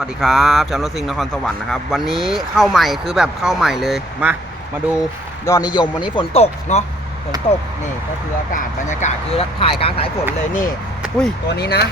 วัสดีครับแชมป์รถซิงนครสวรรค์นะครับ วันนี้เข้าใหม่คือแบบเข้าใหม่เลย มา มาดูยอดนิยมวันนี้ฝนตกเนาะ ฝนตกนี่ก็คืออากาศบรรยากาศคือถ่ายกลางสายฝนเลยนี่ อุ้ย ตัวนี้นะ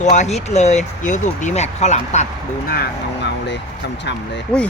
ตัวฮิตเลยอิวสุดีแม็กข้าวหลามตัดดูหน้าเงาเงาๆเลยช่ำๆเลย อุ้ย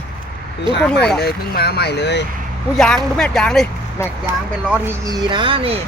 เพิ่งอุ๊ยมาโคตรโหใหม่ดอะเลยเพิ่งมาใหม่เลยกูยางดูแม็กยางดิ แม็กยางเป็นล้อทีอีนะนี่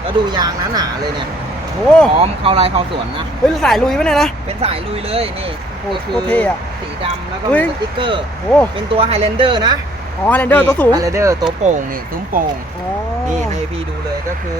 แล้วดูยางหนาๆเลยเนี่ย โอ้พร้อมเข้าไร่เข้าสวนนะ เฮ้ยสายลุยปะเนี่ยนะ เป็นสายลุยเลยนี่โอ้ก็คืโคตรเท่อะสีดำแล้วก็เฮ้มีย สติ๊กเกอร์ โอ้เป็นตัวไฮแลนเดอร์นะอ๋อไฮแลนเดอร์ตัวสูงไฮแลนเดอร์ตัวโป่งนี่ซุ้มโป่ง อ๋อนี่ให้พี่ดูเลยก็คือ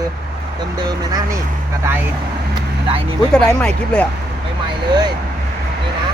เดิมๆเลยนะนี่กระไดกระไดนี่อุ้ยกระไดใหม่กิฟเลยอะใหม่ๆเลย นี่นะ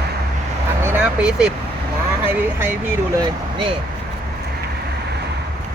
อันนี้นะปีสิบนะให้พี่ให้พี่ดูเลย นี่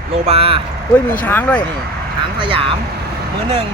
โลบาอุ้ยมีช้างด้วย นี่ช้างสยาม มือหนึ่ง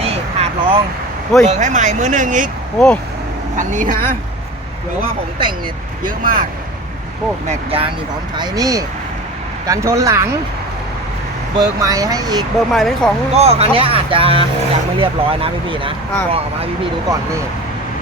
นี่ขาดรองเฮ้ยเบิกให้ใหม่มือหนึ่งอีกโอ้คันนี้นะหรือว่าผมแต่งเนี่ยเยอะมากโอ้แม็กยางนี่พร้อมใช้นี่ กันชนหลัง เบิกใหม่ให้อีก เบอร์ใหม่เป็นของ ก็คันนี้อาจจะยังไม่เรียบร้อยนะพี่ๆนะอ่าก็เอามาให้พี่ๆดูก่อนนี่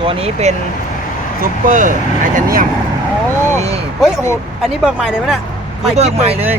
ตัวนี้เป็นซูเปอร์ไทเทเนียม โอ้นี่ เฮ้ยโอ้โหอันนี้เบิกใหม่เลยไหมเนี่ยคือเบิกใหม่เลย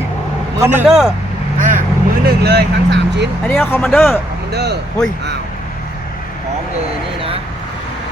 คอมมานเดอร์ อ่ามือหนึ่งเลยทั้ง3ชิ้นอันนี้ก็คอมมานเดอร์ คอมมานเดอร์เฮ้ย อ้าวพร้อมเลยนี่นะ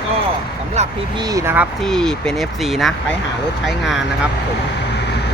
ก็สำหรับพี่ๆนะครับที่เป็น FC นะใครหารถใช้งานนะครับ ผม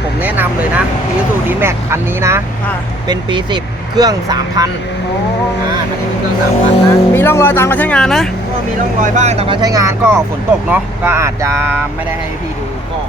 ผมแนะนำเลยนะอีซูดีแม็กคันนี้นะ อ่าเป็นปี 10 เครื่อง 3,000โอ้อ่าคันนี้เป็นเครื่อง 3,000 นะ มีร่องรอยตามการใช้งานนะ ก็มีร่องรอยบ้างแต่การใช้งานก็ฝนตกเนาะก็อาจจะไม่ได้ให้พี่ดูก็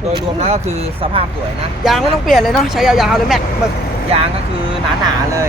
โดยรวมแล้วก็คือสภาพสวยนะยางไม่ต้องเปลี่ยนเลยเนาะ ใช้ยาวๆเลยแม็ก แบบ ยางก็คือหนาๆเลย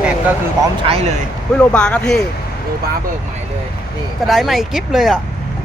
แม็กก็คือพร้อมใช้เลยอุ้ยโลบาก็เท่โลบาเบิกใหม่เลยนี่กระไดใหม่กิฟเลยอะ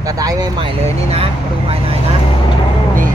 กระไดใหม่ๆเลยนี่นะดูภายในนะนี่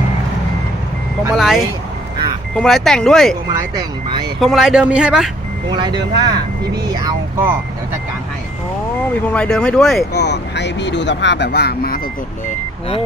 พวงมาลัยอันนี้อะพวงมาลัยแต่งด้วยพวงมาลัยแต่งไปพวงมาลัยเดิมมีให้ปะพวงมาลัยเดิมถ้าพี่ๆเอาก็เดี๋ยวจัดการให้อ๋อมีพวงมาลัยเดิมให้ด้วย ก็ให้พี่ดูสภาพแบบว่ามาสดๆเลยโอ้นะ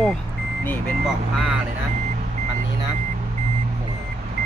นี่เป็นเบอกผ้าเลยนะคันนี้นะโอ้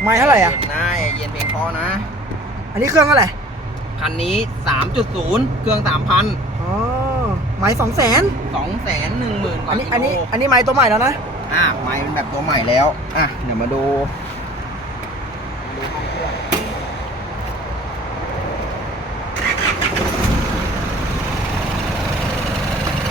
ไม่เท่าไหร่อะเย็นนะแอร์เย็นเพลงเพอนะ อันนี้เครื่องเท่าไหร่คันนี้ 3.0 เครื่อง 3,000 อ๋อไม้สองแสน2แสนหนึ่งหมื่นกอัว่านนี้กิอันนี้โลอันนี้ไม้ตัวใหม่แล้วนะ อะไม้เป็นแบบตัวใหม่แล้ว อะ เดี๋ยวมาดูดูห้องเครื่อง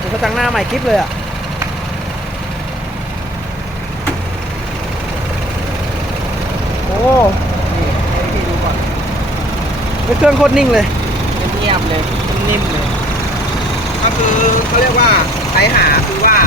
ดูกระจังหน้าใหม่คลิปเลยอะ โอ้ นี่ให้พี่ดูก่อนเป็นเครื่องโคตรนิ่งเลย เงียบๆเลยนิ่มๆเลย ก็คือเขาเรียกว่าใช้หาคือว่า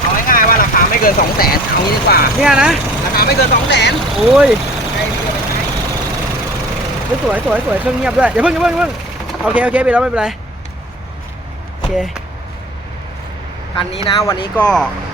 เอาง่ายๆว่าราคาไม่เกิน2 0 0 0 0 0เอางี้ดีกว่า เนี่ยนะ ราคาไม่เกิน2 0 0 0 0 0โอ้ยให้พี่เอาไปใช้เฮ้ยสวยสวยสวยเครื่องเงียบด้วยอย่าเพิ่งอย่าเพิ่งอย่าเพิ่งโอเคโอเคไปแล้วไม่เป็นไรโอเค คันนี้นะวันนี้ก็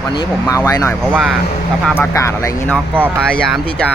วันนี้ผมมาไวหน่อยเพราะว่าสภาพอากาศอะไรอย่างนี้เนาะก็พยายามที่จะ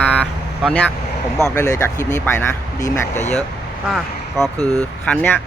ตอนเนี้ยผมบอกได้เลยจากคลิปนี้ไปนะ d m a x จะเยอะ อ่า ก็คือคันเนี้ย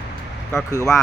ก็คือว่า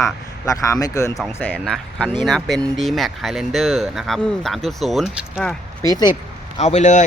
ราคาไม่เกิน 2 0 0 0 0นนะ คันนี้นะอืมเป็น d m a x Highlander นะครับ อืม 3.0 อ่าปี10 เอาไปเลย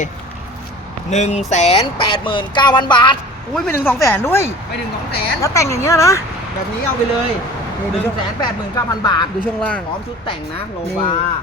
189,000 บาท อุ้ยไปถึงสองแสนด้วยไม่ถึง 2 0 0 0 0แล้วแต่งอย่างเงี้ยนะ แบบนี้เอาไปเลยนี่ดูช่วง189,000 บาท ดูช่วงล่าง พร้อมชุดแต่งนะ โลนี่บาร์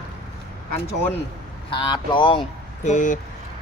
กันชนถาดรอง คือ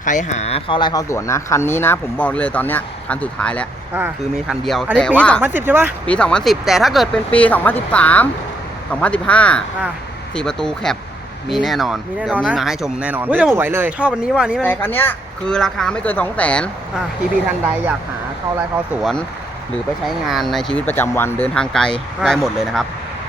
ใครหาเข้าไร่เข้าสวนนะ คันนี้นะ ผมบอกเลยตอนเนี้ยคันสุดท้ายแล้ว อ่าคือมีคันเดียวอันนี้แต่ปีว่า 2010ใช่ปะปี 2010 แต่ถ้าเกิดเป็นปี 2013 2015 อ่า สี่ประตูแคปมีมีแน่นอนมีแน่นเดี๋ยอนวมีนะ มาให้ชมแน่นอนเฮ้ยแต่ผมสวยเลย ชอบอันนี้ว่าอันนี้มันแต่คันเนี้ยคือราคาไม่เกิน 2 0 0 0 0นอ่า ที่พี่ท่านใดอยากหาเข้าไร่เข้าสวน หรือไปใช้งานในชีวิตประจำวันเดินทางไกลอ่า ได้หมดเลยนะครับ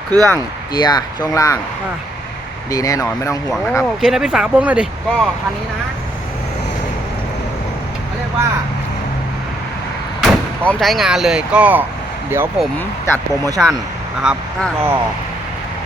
เครื่องเกียร์ช่วงล่างอ่าดีแน่นอนไม่ต้องห่วงนะครับ โอเคนะพี่ฝากระโปรงหน่อยดิ ก็คันนี้นะเขาเรียก ว่า พร้อมใช้งานเลยก็เดี๋ยวผมจัดโปรโมชั่นนะครับ อ่า ก็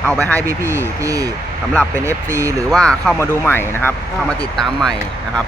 เอาไปให้พี่ๆที่สำหรับเป็น FC หรือว่าเข้ามาดูใหม่นะครับ อ่า เข้ามาติดตามใหม่นะครับ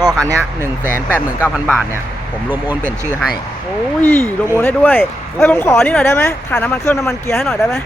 ก็คันเนี้ยหนึ่งแสนแปดหมื่นเก้าพันบาทเนี่ย ผมรวมโอนเปลี่ยนชื่อให้ โอ้ยโลโมนให้ด้วยเฮ้ยผมขอนี่หน่อยได้ไหมถ่ายน้ำมันเครื่องน้ำมันเกียร์ให้หน่อยได้ไหม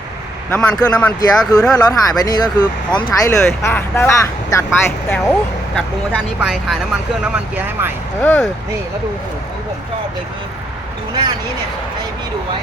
น้ำมันเครื่องน้ำมันเกียร์ก็คือถ้าเราถ่ายไปนี่ก็คือพร้อมใช้เลยอ่าได้ปะอะจัดไปแต๋วจัดโปรโมชั่นนี้ไปถ่ายน้ำมันเครื่องน้ำมันเกียร์ให้ใหม่ เออนี่แล้วดูโอ้โหคือผมชอบเลยคือดูหน้านี้เนี่ยให้พี่ดูไว้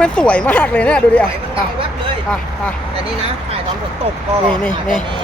มันสวยมากเลยเนี่ยดูดิสอะวยมันลอะอยแวบเลยอะอะแต่นี่นะถ่ายตอนฝนตกก็นี่นี่อาจนี่จะมี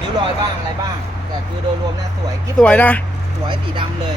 ริ้วรอยบ้างอะไรบ้าง แต่คือโดยรวมเนี่ยสวยกิ๊บสวยนะ สวยสีดำเลย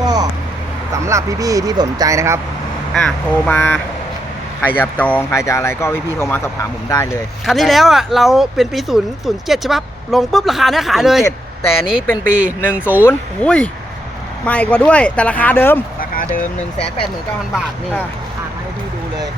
ก็สำหรับพี่ๆที่สนใจนะครับ อะโทรมา ใครจะจองใครจะอะไรก็พี่ๆโทรมาสอบถามผมได้เลยคันที่แล้วอะเราเป็นปีศูนย์ศูนย์เจ็ดใช่ปะลงปุ๊บราคาเนี้ยขายเลย07แต่อันนี้เป็นปี 10 อุ้ยใหม่กว่าด้วย แต่ราคาเดิม ราคาเดิม 1 8 9 0 0 0 บาทนี่อะ อ่านให้พี่ดูเลย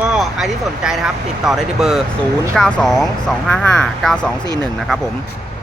ก็ใครที่สนใจนะครับ ติดต่อได้ที่เบอร์ 0 9 2 2 5 5 9 2 4 1 นะครับผม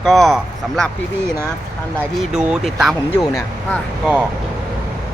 ก็สำหรับพี่ๆนะท่านใดที่ดูติดตามผมอยู่เนี่ย อะก็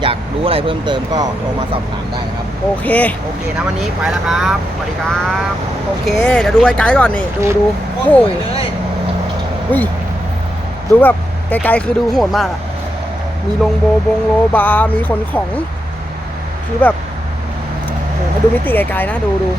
อยากรู้อะไรเพิ่มเติมก็โทรมาสอบถามได้นะครับ โอเค โอเคนะวันนี้ไปแล้วครับสวัสดีครับโอเค เดี๋ยวดูไกลๆก่อนนี่ ดูดูโคโอ้ตรโหสวยเลยอุ้ยดูแบบไกลๆคือดูโหดมากอะมีลงโบบงโลบา มีขนของ คือแบบโหมาดูมิติไกลๆนะ ดูดู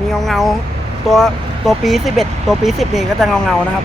มีเงาเงาๆตัวตัวปีสิบเอ็ดตัวปีสิบนี่ก็จะเงาเงาๆนะครับ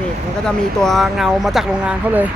นี่มันก็จะมีตัวเงามาจากโรงงานเขาเลย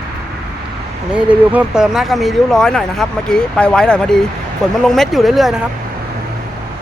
อันนี้รีวิวเพิ่มเติมนะก็มีริ้วร้อยหน่อยนะครับเมื่อกี้ไปไว้หน่อยพอดีฝนมันลงเม็ดอยู่เรื่อยๆนะครับ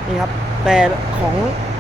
นี่ครับ แต่ของ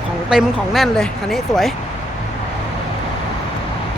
ของเต็มของแน่นเลยคันนี้สวย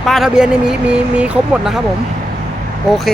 ป้ายทะเบียนนี่มีมีมีครบหมดนะครับผม โอเค